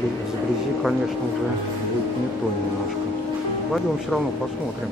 гря- в грязи, конечно, уже будет не то немножко. Пойдем все равно посмотрим.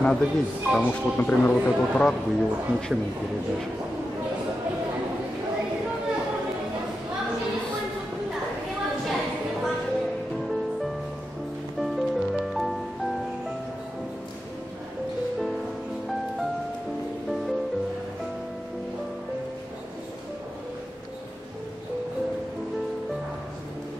Надо видеть, потому что, вот, например, вот эту вот радугу ее вот ничем не передашь.